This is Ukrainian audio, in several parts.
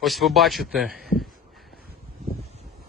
Ось ви бачите,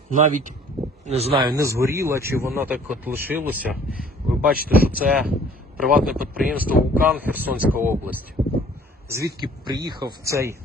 навіть не знаю, не згоріла чи воно так от лишилося. Ви бачите, що це приватне підприємство Укан, Херсонська область. Звідки приїхав цей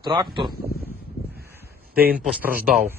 трактор, де він постраждав.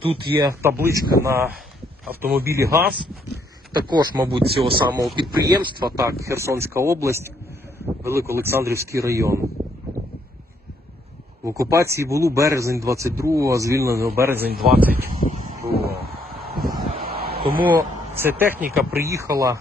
Тут є табличка на автомобілі ГАЗ, також, мабуть, цього самого підприємства, так, Херсонська область, Великоолександрівський район. В окупації було березень 22-го, а звільнено березень 22-го. Тому ця техніка приїхала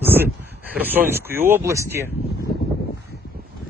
з Херсонської області.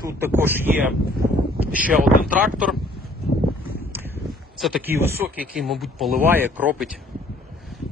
Тут також є ще один трактор. Це такий високий, який, мабуть, поливає, кропить.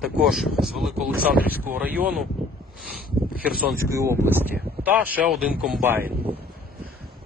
Також з Великоолександрівського району Херсонської області. Та ще один комбайн.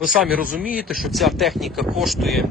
Ви самі розумієте, що ця техніка коштує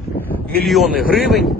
мільйони гривень.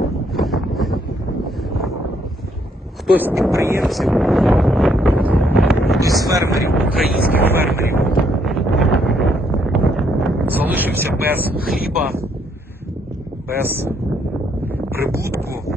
Хтось з підприємців, хтось з фермерів, українських фермерів, залишився без хліба, без прибутку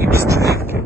і без домівки.